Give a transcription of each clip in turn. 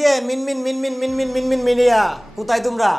যে মিনমিন মিনমিন মিনমিন মিনমিন মিডিয়া কোথায় তোমরা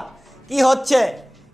কি হচ্ছে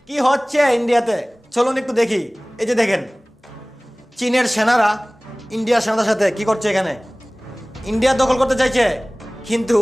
কি হচ্ছে ইন্ডিয়াতে চলুন একটু দেখি এই যে দেখেন চীনের সেনারা ইন্ডিয়ার সেনাদের সাথে কি করছে এখানে ইন্ডিয়া দখল করতে চাইছে কিন্তু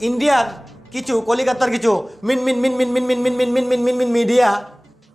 ইন্ডিয়ার কিছু কলিকাতার কিছু মিন মিন মিন মিন মিন মিন মিন মিন মিন মিন মিন মিন মিডিয়া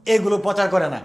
এগুলো প্রচার করে না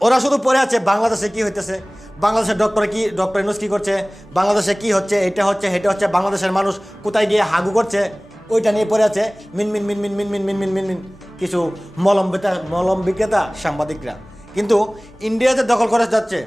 ওরা শুধু পড়ে আছে বাংলাদেশে কি হইতেছে বাংলাদেশের ডক্টর কি ডক্টর ইনুস কি করছে বাংলাদেশে কি হচ্ছে এটা হচ্ছে হেটা হচ্ছে বাংলাদেশের মানুষ কোথায় গিয়ে হাগু করছে ওইটা নিয়ে পড়ে আছে মিন মিন মিন মিন মিন মিন মিন মিন মিন মিন কিছু মলম বিতা মলম বিক্রেতা সাংবাদিকরা কিন্তু ইন্ডিয়াতে দখল করে যাচ্ছে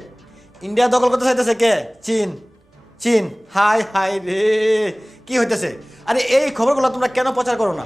ইন্ডিয়া দখল করতে চাইতেছে কে চীন চীন হাই হাই রে কি হইতেছে আরে এই খবরগুলো তোমরা কেন প্রচার করো না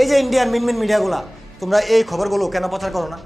এই যে ইন্ডিয়ান মিনমিন মিডিয়াগুলা তোমরা এই খবরগুলো কেন প্রচার করো না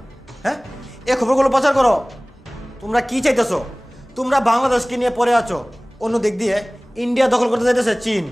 হ্যাঁ এই খবরগুলো প্রচার করো তোমরা কি চাইতেছো তোমরা বাংলাদেশকে নিয়ে পড়ে আছো অন্য দিক দিয়ে ইন্ডিয়া দখল করতে চাইতেছে চীন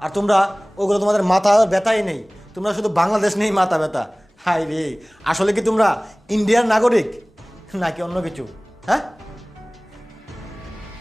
আর তোমরা ওগুলো তোমাদের মাথা ব্যথাই নেই তোমরা শুধু বাংলাদেশ নেই মাথা ব্যথা হাই রে আসলে কি তোমরা ইন্ডিয়ার নাগরিক নাকি অন্য কিছু হ্যাঁ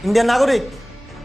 ইন্ডিয়ার নাগরিক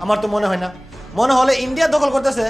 আমার তো মনে হয় না মনে হলে ইন্ডিয়া দখল করতেছে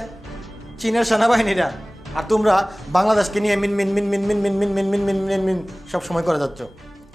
চীনের সেনাবাহিনীরা আর তোমরা বাংলাদেশকে নিয়ে মিন মিন মিন মিন মিন মিন মিন মিন মিন মিন মিন মিন সব সময় করে যাচ্ছ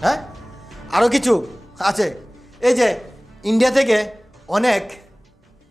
হ্যাঁ? আরও কিছু আছে। এই যে ইন্ডিয়া থেকে অনেক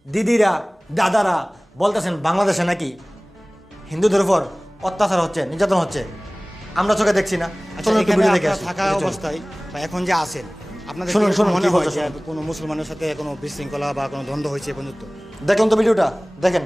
দিদিরা দাদারা বলতেছেন বাংলাদেশে নাকি হিন্দুদের উপর অত্যাচার হচ্ছে নির্যাতন হচ্ছে। আমরা চোখে দেখছি না। আচ্ছা। থাকা। অবস্থায় বা এখন যে আছেন আপনাদের শুনুন, শুনুন, মনে হয় যে কোনো মুসলমানের সাথে কোনো বিশৃঙ্খলা বা কোনো দ্বন্দ্ব হয়েছে পর্যন্ত? দেখলেন তো ভিডিওটা দেখেন।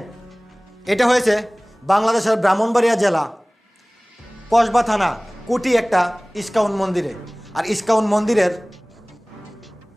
এটা হয়েছে বাংলাদেশের ব্রাহ্মণবাড়িয়া জেলা কসবা থানা। কুটি একটা ইস্কাউন মন্দিরে আর ইস্কাউন মন্দিরের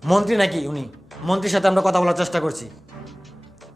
মন্ত্রী নাকি উনি মন্ত্রীর সাথে আমরা কথা বলার চেষ্টা করছি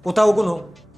কোথাও কোনো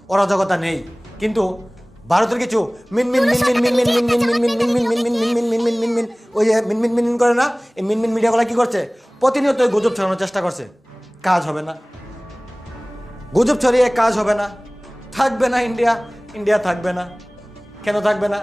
অরাজকতা নেই কিন্তু ভারতের কিছু মিন মিন মিন মিন মিন মিন মিন মিন মিন মিন মিন মিন মিন মিন মিন মিন মিন মিন মিন ওই যে মিন মিন মিন মিন করে না এই মিন মিন মিডিয়াগুলো কি করছে প্রতিনিয়ত গুজব ছড়ানোর চেষ্টা করছে কাজ হবে না গুজব ছড়িয়ে কাজ হবে না থাকবে না ইন্ডিয়া ইন্ডিয়া থাকবে না কেন থাকবে না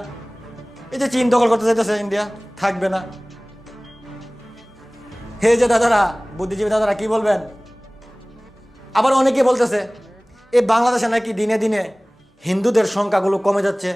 এই যে চীন দখল করতে চাইতেছে ইন্ডিয়া থাকবে না। হে যে দাদারা, বুদ্ধিজীবী দাদারা, কি বলবেন? আবার অনেকে বলতেছে এই বাংলাদেশে নাকি দিনে দিনে হিন্দুদের সংখ্যাগুলো কমে যাচ্ছে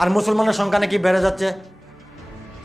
আর মুসলমানের সংখ্যা নাকি বেড়ে যাচ্ছে।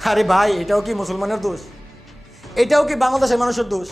আরে ভাই, এটাও কি মুসলমানের দোষ? এটাও কি বাংলাদেশের মানুষের দোষ?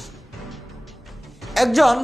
একজন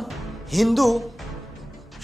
হিন্দু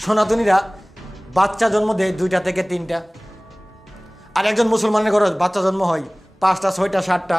সনাতনীরা বাচ্চা জন্ম দেয় দুইটা থেকে তিনটা। আর একজন মুসলমানের ঘরে বাচ্চা জন্ম হয়, পাঁচটা, ছয়টা, সাতটা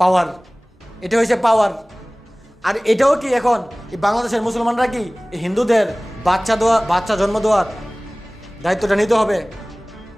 পাওয়ার এটা হয়েছে পাওয়ার আর এটাও কি এখন এই বাংলাদেশের মুসলমানরা কি হিন্দুদের বাচ্চা দেওয়া, বাচ্চা জন্ম দেওয়ার দায়িত্বটা নিতে হবে?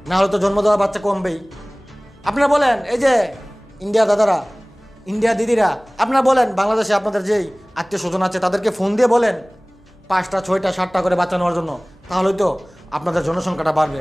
না হলে তো জন্ম দেওয়া বাচ্চা কমবেই। আপনারা বলেন, এই যে ইন্ডিয়া দাদারা, ইন্ডিয়া দিদিরা, আপনারা বলেন, বাংলাদেশে আপনাদের যেই আত্মীয় স্বজন আছে, তাদেরকে ফোন দিয়ে বলেন, পাঁচটা, ছয়টা, সাতটা করে বাচ্চা নেওয়ার জন্য। তাহলেই তো আপনাদের জনসংখ্যাটা বাড়বে।